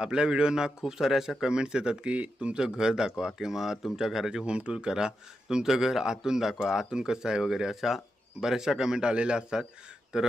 आपल्या व्हिडिओना खूप साऱ्या अशा कमेंट्स येतात की तुमचं घर दाखवा किंवा तुमच्या घराची होम टूर करा तुमचं घर आतून दाखवा आतून कसं आहे वगैरे अशा बऱ्याचशा कमेंट आलेल्या असतात. तर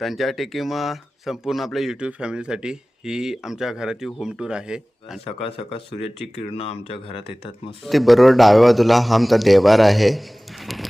त्यांच्यासाठी किंवा संपूर्ण आपल्या यूट्यूब फॅमिलीसाठी ही आमच्या घराची होम टूर आहे. आणि सकाळ सकाळ सूर्याची किरणं आमच्या घरात येतात मस्त. ते बरोबर डाव्या बाजूला हा आमचा देवार आहे.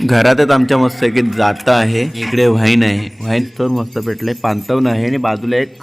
घरातच आमच्या मस्त एक जाता आहे. इकडे व्हाईन आहे. व्हाईन स्टोर मस्त भेटले पांतवण आहे आणि बाजूला एक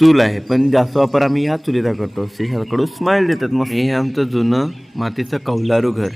चूल आहे पण जास्त वापर आम्ही ह्या चुलीचा करतो. कडून स्माइल देतात मग हे आमचं जुनं मातीचं कौलारू घर.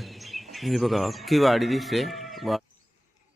हे बघा अख्खी वाडी दिसते. वा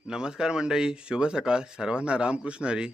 नमस्कार मंडळी शुभ सकाळ. सर्वांना रामकृष्ण हरी.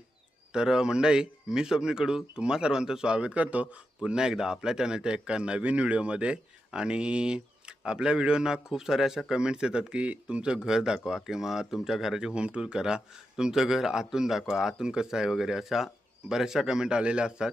तर मंडळी मी स्वप्नीकडू तुम्हा सर्वांचं स्वागत करतो. पुन्हा एकदा आपल्या चॅनलच्या एका नवीन व्हिडिओमध्ये. आणि आपल्या व्हिडिओना खूप साऱ्या अशा कमेंट्स येतात की तुमचं घर दाखवा किंवा तुमच्या घराची होम टूर करा. तुमचं घर आतून दाखवा. आतून कसं आहे वगैरे अशा बऱ्याचशा कमेंट आलेल्या असतात.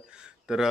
तर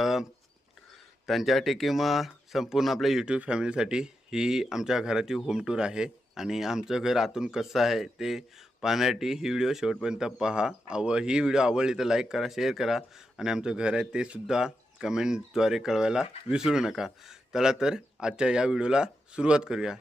त्यांच्यासाठी किंवा संपूर्ण आपल्या यूट्यूब फॅमिलीसाठी ही आमच्या घराची होम टूर आहे. आणि आमचं घर आतून कसं आहे ते पाहण्यासाठी ही व्हिडिओ शेवटपर्यंत पहा. आव ही व्हिडिओ आवडली तर लाईक करा शेअर करा. आणि आमचं घर आहे ते सुद्धा कमेंटद्वारे कळवायला विसरू नका. चला तर आजच्या या व्हिडिओला सुरुवात करूया.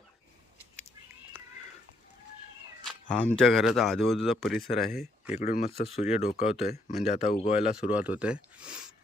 हा आमच्या घराचा आजूबाजूचा परिसर आहे. इकडून मस्त सूर्य डोकावतो आहे म्हणजे आता उगवायला सुरुवात होते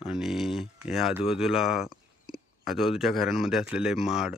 आणि या आजूबाजूला आजूबाजूच्या घरांमध्ये असलेले माड.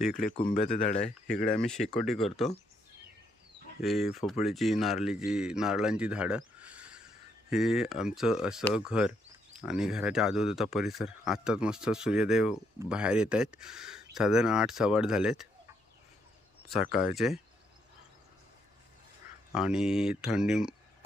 इकडे कुंब्याचं झाड आहे. इकडे आम्ही शेकोटी करतो. हे फोपळीची नारळीची नारळांची झाडं. हे आमचं असं घर आणि घराच्या आजूबाजूचा परिसर. आत्ताच मस्त सूर्यदेव बाहेर येत आहेत साधारण आठ सवाड झालेत. सकाळचे. आणि थंडी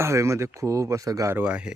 हवेमध्ये खूप असं गारवा आहे.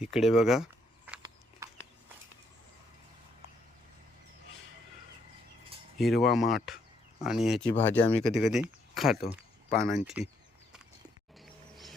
इकडे बघा. हिरवा माठ आणि ह्याची भाजी आम्ही कधी कधी खातो पानांची.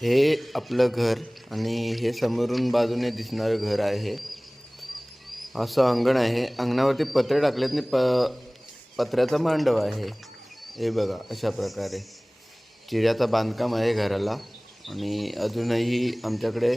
हे आपलं घर आणि हे समोरून बाजूने दिसणारं घर आहे. असं अंगण आहे. अंगणावरती पत्रे टाकलेत आणि प पत्र्याचा मांडव आहे. हे बघा अशा प्रकारे. चिऱ्याचा बांधकाम आहे घराला आणि अजूनही आमच्याकडे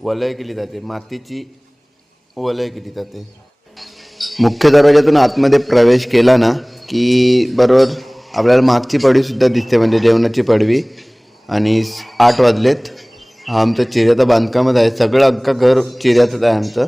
वलय केली जाते. मातीची वलय केली जाते. मुख्य दरवाजातून आतमध्ये प्रवेश केला ना की बरोबर आपल्याला मागची पडवीसुद्धा दिसते म्हणजे जेवणाची पडवी. आणि आठ वाजलेत. हा आमचं चिऱ्याचं बांधकामच आहे. सगळं अख्खा घर चिऱ्याचंच आहे आमचं.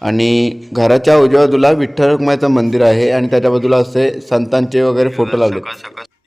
आणि घराच्या उजव्या बाजूला विठ्ठल रुक्माईचं मंदिर आहे आणि त्याच्या बाजूला असे संतांचे वगैरे फोटो लावले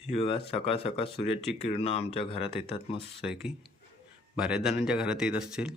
ही बघा सकाळ सकाळ सूर्याची किरणं आमच्या घरात येतात मस्त आहे की बऱ्याच जणांच्या घरात येत असतील.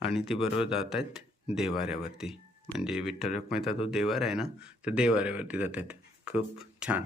आणि ती बरोबर जात आहेत देवाऱ्यावरती. म्हणजे विठ्ठल रुक्माईचा जो देवार आहे ना तर देवाऱ्यावरती जात आहेत. खूप छान.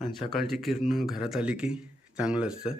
आणि सकाळची किरणं घरात आली की चांगलं असतं.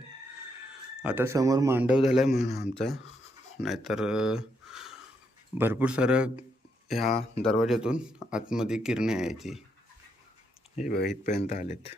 आता समोर मांडव झाला आहे म्हणून आमचा. नाहीतर भरपूर सारं ह्या दरवाज्यातून आतमध्ये किरणे यायची. हे बघा इथपर्यंत आलेत.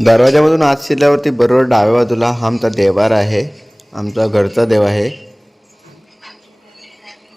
दरवाजामधून आत शिरल्यावरती बरोबर डाव्या बाजूला हा आमचा देवार आहे. आमचा घरचा देव आहे.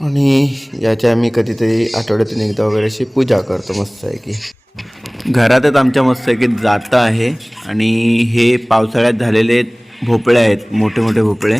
आणि याच्या आम्ही कधीतरी आठवड्यातून एकदा वगैरे अशी पूजा करतो मस्त आहे की घरातच आमच्या मस्त आहे की जातं आहे. आणि हे पावसाळ्यात झालेले भोपळे आहेत मोठे मोठे भोपळे.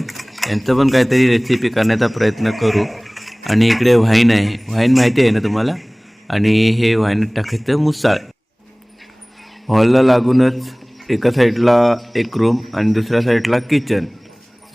यांचं पण काहीतरी रेसिपी करण्याचा प्रयत्न करू. आणि इकडे व्हाईन आहे. व्हाईन माहिती आहे ना तुम्हाला? आणि हे व्हाईन टाकायचं मुसाळ. हॉलला लागूनच एका साईडला एक रूम आणि दुसऱ्या साईडला किचन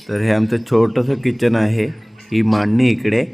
तर हे आमचं छोटंसं किचन आहे. ही मांडणी इकडे.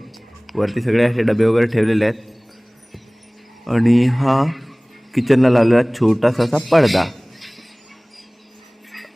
वरती सगळे असे डबे वगैरे ठेवलेले आहेत. आणि हा किचनला लावलेला छोटासा असा पडदा.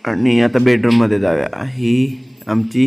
आणि आता बेडरूममध्ये जाऊया. ही आमची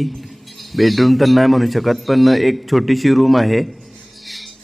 बेडरूम तर नाही म्हणू शकत पण एक छोटीशी रूम आहे.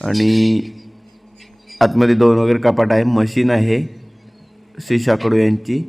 आणि आतमध्ये दोन वगैरे कपाट आहे मशीन आहे श्रीशाकडू यांची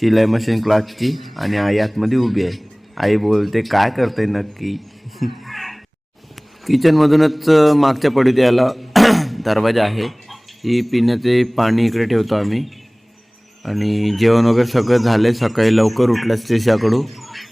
शिलाई मशीन क्लासची आणि आई आतमध्ये उभी आहे. आई बोलते काय करते नक्की? किचनमधूनच मागच्या पडीत यायला दरवाजा आहे. ही पिण्याचे पाणी इकडे ठेवतो आम्ही. आणि जेवण वगैरे सगळं झालं आहे सकाळी लवकर उठलं स्टेशाकडून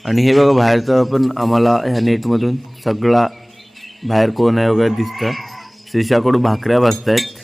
आणि हे बघा बाहेरचं पण आम्हाला ह्या नेटमधून सगळा बाहेर कोण आहे वगैरे दिसतं स्टेशाकडून भाकऱ्या भाजत आहेत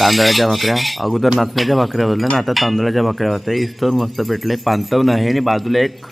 तांदळाच्या भाकऱ्या. अगोदर नाचण्याच्या भाकऱ्या बसल्या ना आता तांदळाच्या भाकऱ्या भाजत आहे इस्तवर मस्त पेटलं आहे पांतवण आहे आणि बाजूला एक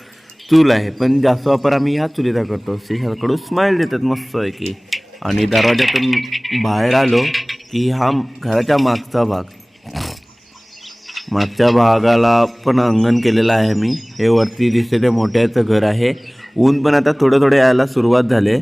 चूल आहे. पण जास्त वापर आम्ही ह्या चुलीचा करतो. स्टेशाकडून स्माईल देतात मस्त आहे की आणि दरवाजातून बाहेर आलो की हा घराच्या मागचा भाग. मागच्या भागाला पण अंगण केलेलं आहे मी. हे वरती दिसते ते मोठ्याचं घर आहे. ऊन पण आता थोडं थोडं यायला सुरुवात झाले.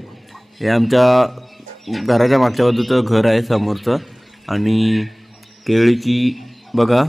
हे आमच्या घराच्या मागच्या बाजूचं घर आहे समोरचं. आणि केळीची बघा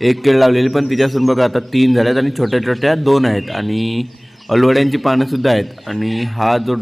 एक केळ लावलेली पण तिच्यासून बघा आता तीन झाल्यात आणि छोट्या छोट्या दोन आहेत. आणि अलवड्यांची पानंसुद्धा आहेत. आणि हा जो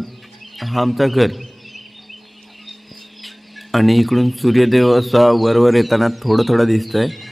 हा आमचा घर. आणि इकडून सूर्यदेव असा वरवर येताना थोडं थोडं दिसतं आहे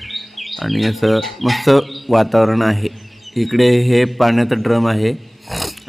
आणि असं मस्त वातावरण आहे. इकडे हे पाण्याचा ड्रम आहे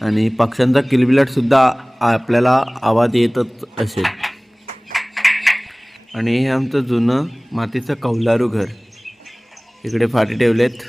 आणि पक्ष्यांचा किलबिलाटसुद्धा आपल्याला आवाज येतच असेल. आणि हे आमचं जुनं मातीचं कौलारू घर. इकडे फाटे ठेवलेत.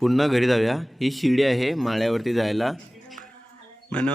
पुन्हा घरी जाऊया. ही शिडी आहे माळ्यावरती जायला. मन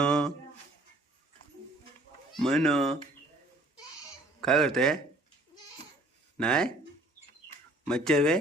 मन. काय करते? नाही? मच्छर वे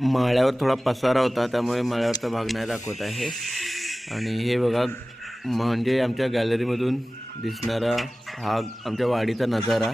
माळ्यावर थोडा पसारा होता त्यामुळे माळ्यावरचा भाग नाही दाखवत आहे. आणि हे बघा म्हणजे आमच्या गॅलरीमधून दिसणारा हा आमच्या वाडीचा नजारा.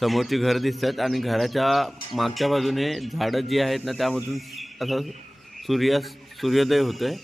समोरची घर दिसतात आणि घराच्या मागच्या बाजूने झाडं जी आहेत ना त्यामधून असं सूर्य सूर्योदय होतो आहे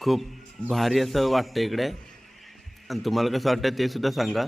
खूप भारी असं वाटतं इकडे. आणि तुम्हाला कसं वाटतं ते सुद्धा सांगा.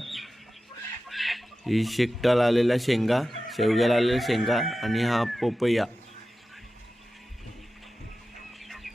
ही शेकटाला आलेल्या शेंगा शेवग्याला आलेल्या शेंगा आणि हा पोपया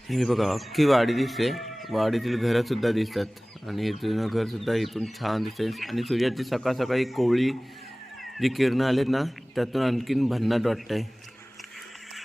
हे बघा अख्खी वाडी दिसते. वाडीतील घरं सुद्धा दिसतात. आणि जुनं घरसुद्धा इथून छान दिसते आणि सूर्याची सकाळ सकाळी कोवळी जी किरणं आलेत ना त्यातून आणखीन भन्नाट वाटतंय.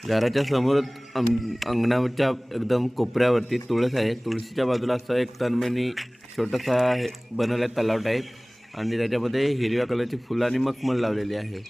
घराच्या समोरच अंग अंगणाच्या एकदम कोपऱ्यावरती तुळस आहे. तुळशीच्या बाजूला असं एक तन्मेनी छोटासा हे बनवला आहे तलाव टाईप आणि त्याच्यामध्ये हिरव्या कलरची फुलं आणि मखमल लावलेली आहे.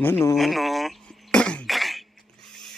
म्हणून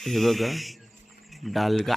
हे बघा डालगा.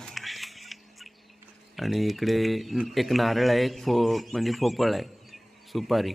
आणि इकडे एक नारळ आहे एक फो म्हणजे फोपळ आहे सुपारी.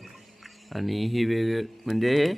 आणि ही वेग म्हणजे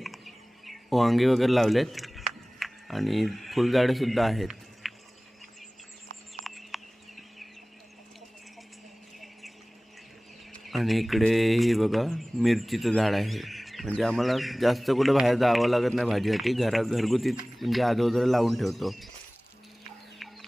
वांगे वगैरे लावलेत. आणि फुलझाडंसुद्धा आहेत. आणि इकडे ही बघा मिरचीचं झाड आहे. म्हणजे आम्हाला जास्त कुठं बाहेर जावं लागत नाही भाजीसाठी. घरा घरगुती म्हणजे आजूबाजूला लावून ठेवतो.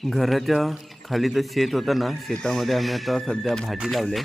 घराच्या खाली तर शेत होतं ना शेतामध्ये आम्ही आता सध्या भाजी लावले.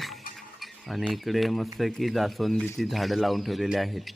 आणि इकडे मस्त की जास्वंदीची झाडं लावून ठेवलेली आहेत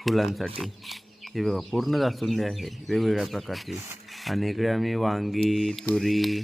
फुलांसाठी. हे बघा पूर्ण जास्वंदी आहे वेगवेगळ्या प्रकारची. आणि इकडे आम्ही वांगी तुरी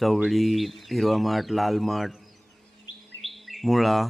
चवळी हिरवा माठ लाल माठ मुळा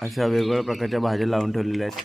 अशा वेगवेगळ्या प्रकारच्या भाज्या लावून ठेवलेल्या आहेत.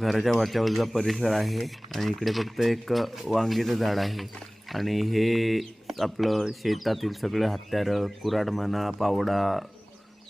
घराच्या वरच्या बाजूचा परिसर आहे आणि इकडे फक्त एक वांगीचं झाड आहे. आणि हे आपलं शेतातील सगळं हत्यारं कुऱ्हाड म्हणा पावडा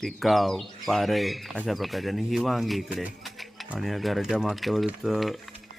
पिकाव पारे अशा प्रकारचे आणि ही वांगी इकडे. आणि या घराच्या मागच्या बाजूचं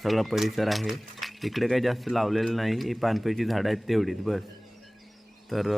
सगळा परिसर आहे. इकडे काही जास्त लावलेलं नाही. ही पानपेची झाडं आहेत तेवढीच बस. तर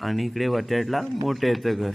आणि इकडे वरच्या साईडला मोठं याचं घर.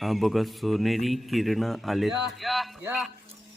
हा बघा सोनेरी किरणं आलेत.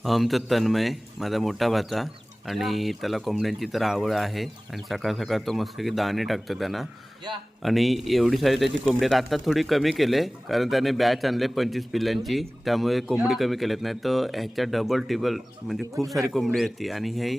आमचं तन्मय माझा मोठा भाचा. आणि त्याला कोंबड्यांची तर आवड आहे. आणि सकाळ सकाळ तो मस्त की दाणे टाकतो त्यांना. आणि एवढी सारी त्याची कोंबडी आहेत. आता थोडी कमी केले कारण त्याने बॅच आणले पंचवीस पिल्लांची. त्यामुळे कोंबडी कमी केल्यात नाही तर ह्याच्या डबल टिबल म्हणजे खूप सारी कोंबडी येते आणि हे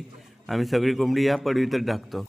आम्ही सगळी कोंबडी या पडवीतच टाकतो.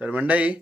तर मंडळी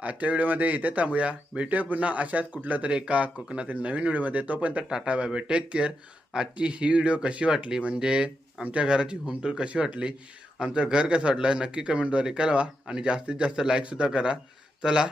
आजच्या व्हिडिओमध्ये इथे थांबूया. भेटूया पुन्हा अशाच कुठल्या तरी एका कोकणातील नवीन व्हिडिओमध्ये. तोपर्यंत tata bye bye. Take care आजची ही व्हिडिओ कशी वाटली? म्हणजे आमच्या घराची होम टूर कशी वाटली? आमचं घर कसं वाटलं? नक्की कमेंटद्वारे कळवा आणि जास्तीत जास्त लाईकसुद्धा करा. चला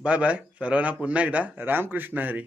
बाय बाय. सर्वांना पुन्हा एकदा रामकृष्ण हरी.